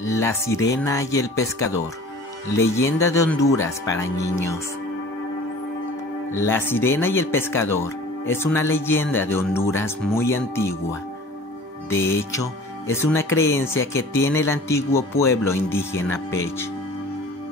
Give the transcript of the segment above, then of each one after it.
La sirena y el pescador. Leyenda de Honduras para niños. La sirena y el pescador es una leyenda de Honduras muy antigua. De hecho, es una creencia que tiene el antiguo pueblo indígena Pech.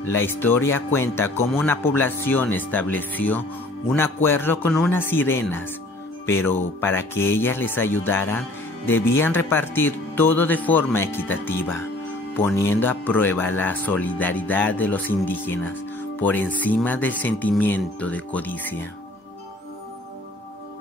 La historia cuenta cómo una población estableció un acuerdo con unas sirenas, pero para que ellas les ayudaran debían repartir todo de forma equitativa poniendo a prueba la solidaridad de los indígenas por encima del sentimiento de codicia.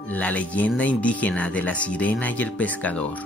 La leyenda indígena de la sirena y el pescador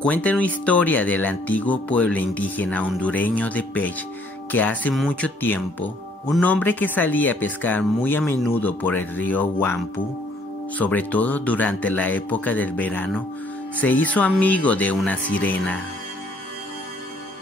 cuenta una historia del antiguo pueblo indígena hondureño de Pech que hace mucho tiempo un hombre que salía a pescar muy a menudo por el río Wampu, sobre todo durante la época del verano, se hizo amigo de una sirena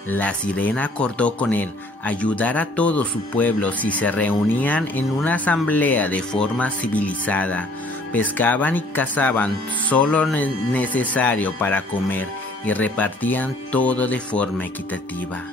la sirena acordó con él ayudar a todo su pueblo si se reunían en una asamblea de forma civilizada, pescaban y cazaban solo necesario para comer y repartían todo de forma equitativa.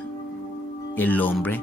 El hombre,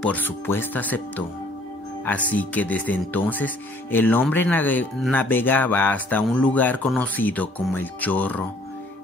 por supuesto, aceptó. Así que desde entonces el hombre navegaba hasta un lugar conocido como el Chorro,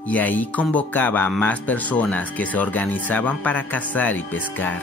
y ahí convocaba a más personas que se organizaban para cazar y pescar.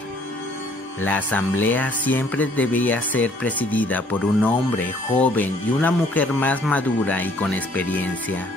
La asamblea siempre debía ser presidida por un hombre joven y una mujer más madura y con experiencia.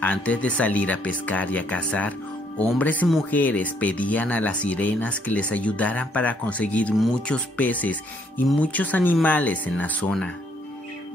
Antes de salir a pescar y a cazar, hombres y mujeres pedían a las sirenas que les ayudaran para conseguir muchos peces y muchos animales en la zona.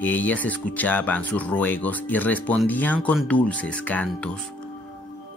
Ellas escuchaban sus ruegos y respondían con dulces cantos.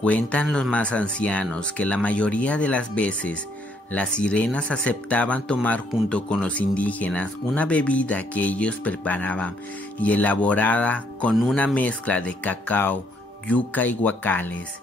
Cuentan los más ancianos que la mayoría de las veces las sirenas aceptaban tomar junto con los indígenas una bebida que ellos preparaban y elaborada con una mezcla de cacao, yuca y guacales.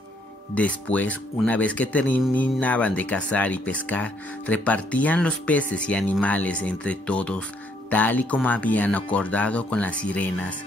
Después, una vez que terminaban de cazar y pescar, repartían los peces y animales entre todos, tal y como habían acordado con las sirenas.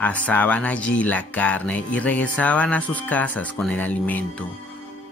Asaban allí la carne y regresaban a sus casas con el alimento.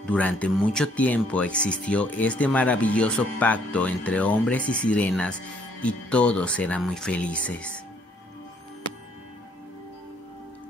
Durante mucho tiempo existió este maravilloso pacto entre hombres y sirenas y todos eran muy felices.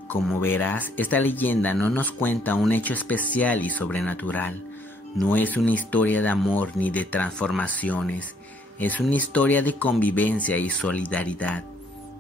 Como verás, esta leyenda no nos cuenta un hecho especial y sobrenatural. No es una historia de amor ni de transformaciones es una historia de convivencia y solidaridad.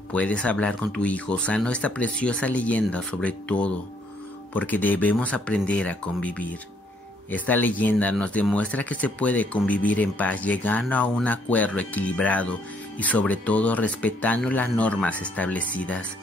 Puedes hablar con tu hijo usando esta preciosa leyenda sobre todo, porque debemos aprender a convivir. Esta leyenda nos demuestra que se puede convivir en paz llegando a un acuerdo equilibrado y sobre todo respetando las normas establecidas.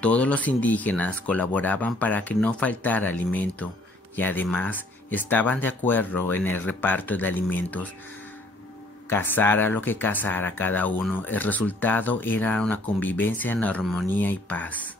Todos los indígenas colaboraban para que no faltara alimento y además estaban de acuerdo en el reparto de alimentos Cazara lo que cazara cada uno, el resultado era una convivencia en armonía y paz.